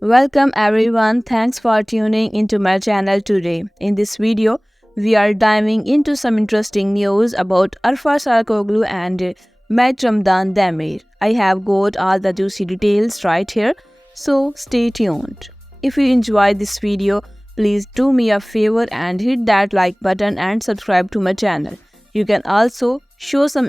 Welcome everyone. Thanks for tuning into my channel today. In this video, we are diving into some interesting news about Arfa Sarkoglu and Matt Ramdan Demir. I have got all the juicy details right here, so stay tuned. If you enjoyed this video, please do me a favor and hit that like button and subscribe to my channel. You can also show some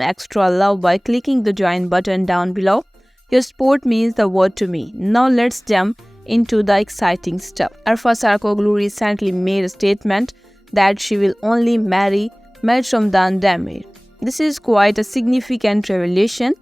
extra love by clicking the join button down below. Your support means the world to me. Now let's jump into the exciting stuff. Arfa Sarkoglu recently made a statement that she will only marry Mert Ramdan Demir. This is quite a significant revelation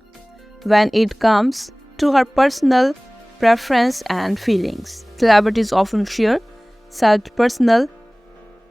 when it comes to her personal preference and feelings. Celebrities often share such personal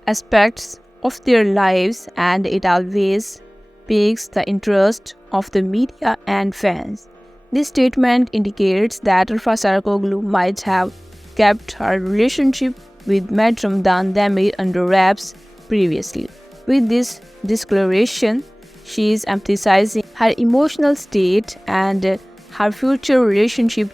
aspects of their lives and it always piques the interest of the media and fans. This statement indicates that Arfa Sarkoglu might have kept her relationship with Matt Ramdan Demir under wraps previously. With this declaration, she is emphasizing her emotional state and her future relationship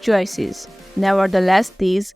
choices. Nevertheless, these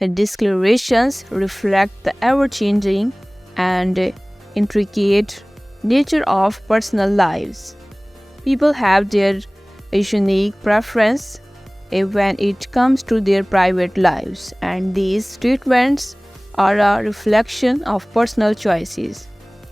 declarations reflect the ever changing and intricate nature of personal lives. People have their unique preference eh, when it comes to their private lives, and these statements are a reflection of personal choices.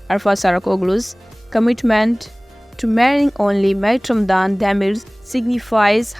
Arfa Sarkoglu's commitment to marrying only Matt Ramdan Demir signifies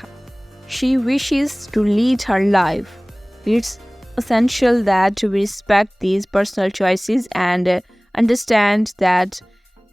she wishes to lead her life. It's essential that we respect these personal choices and uh, understand that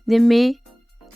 they may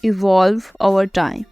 evolve over time.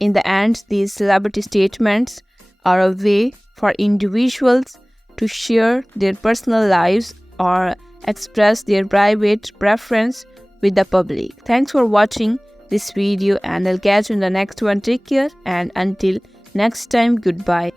In the end, these celebrity statements are a way for individuals to share their personal lives or express their private preference with the public. Thanks for watching this video and I'll catch you in the next one. Take care and until next time, goodbye.